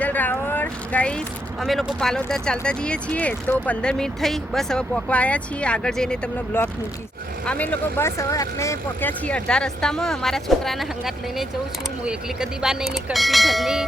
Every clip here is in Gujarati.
કાજલ રાવળ. ગાઈસ અમે લોકો પાલોદર ચાલતા જઈએ છીએ તો પંદર મિનિટ થઈ. બસ હવે પોકવા આવ્યા છીએ. આગળ જઈને તમને બ્લોક મૂકી અમે લોકો બસ હવે આટલે પોક્યા છીએ અડધા રસ્તામાં. અમારા છોકરાને હંગાત લઈને જઉં છું. હું એકલી કદી બહાર નહીં નીકળતી ઘરની.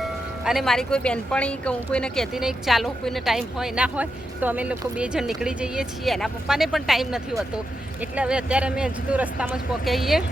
અને મારી કોઈ બહેનપણી કે હું કોઈને કહેતી નહીં ચાલો, કોઈને ટાઈમ હોય, ના હોય, તો અમે લોકો બે જણ નીકળી જઈએ છીએ. એના પપ્પાને પણ ટાઈમ નથી હોતો. એટલે હવે અત્યારે અમે હજુ તો રસ્તામાં જ પહોંચ્યા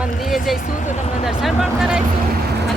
મંદિરે જઈશું તો તમને દર્શન પણ કરાવીશું.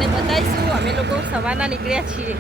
અને બતાવીશું. અમે લોકો સવારના નીકળ્યા છીએ.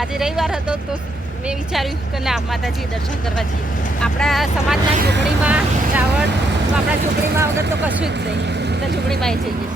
આજે રવિવાર હતો તો મેં વિચાર્યું કે ના માતાજી દર્શન કરવા જઈએ. આપણા સમાજના ઝૂંપડીમાં રાવણ આપણા ઝૂંપડીમાં વગર તો કશું જ નહીં. તો ઝૂંપડીમાં જઈએ છીએ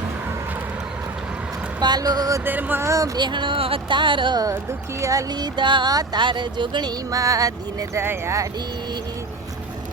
પાલોદરમાં બહેણો તાર દુખિયા લીધા, તાર જોગણીમાં દિન દયાળી.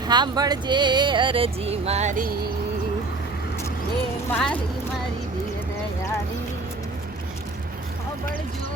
સાંભળજે અરજી મારી. એ મારી મારી દિન દયાળી સાંભળજો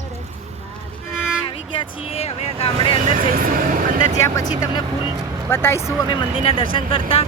અરજી મારી આવી ગયા છીએ હવે ગામડે અંદર જઈશું. અંદર જ્યાં પછી તમને ફૂલ બતાવીશું, અમે મંદિરના દર્શન કરતા.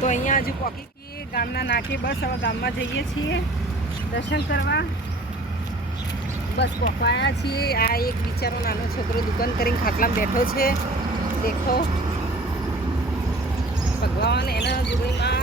તો અહીંયા હજુ પોકી છીએ ગામના નાકે બસ, હવે ગામમાં જઈએ છીએ. દર્શન કરવા. બસ પહોંચાયા છીએ. આ એક બિચારો નાનો છોકરો દુકાન કરીને ખાટલામાં બેઠો છે. દેખો. ભગવાન, એના જોડીમાં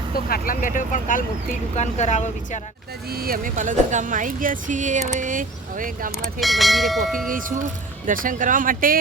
આજ તો ખાટલામાં બેઠો પણ કાલ મોટી દુકાન કરાવો બિચારા માતાજી, અમે પાલોદર ગામમાં આવી ગયા છીએ હવે. હવે ગામમાંથી મંદિરે પહોંચી ગઈ છું દર્શન કરવા માટે.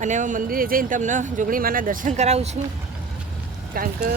અને હવે મંદિરે જઈને તમને જોગણી માના દર્શન કરાવું છું. કારણ કે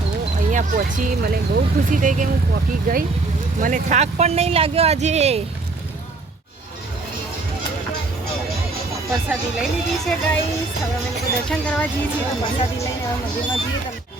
હું અહીંયા પહોંચી મને બહુ ખુશી થઈ કે હું પહોંચી ગઈ. મને થાક પણ નહીં લાગ્યો આજે. પ્રસાદી લઈ લીધી છે ગાઈસ હવે અમે લોકો દર્શન કરવા જઈએ છીએ. પ્રસાદી લઈને હવે મંદિરમાં જઈએ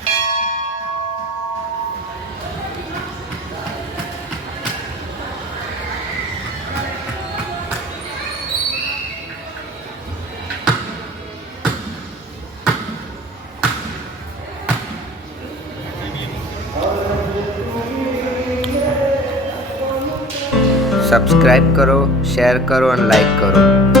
સબસ્ક્રાઈબ કરો શેર કરો અને લાઈક કરો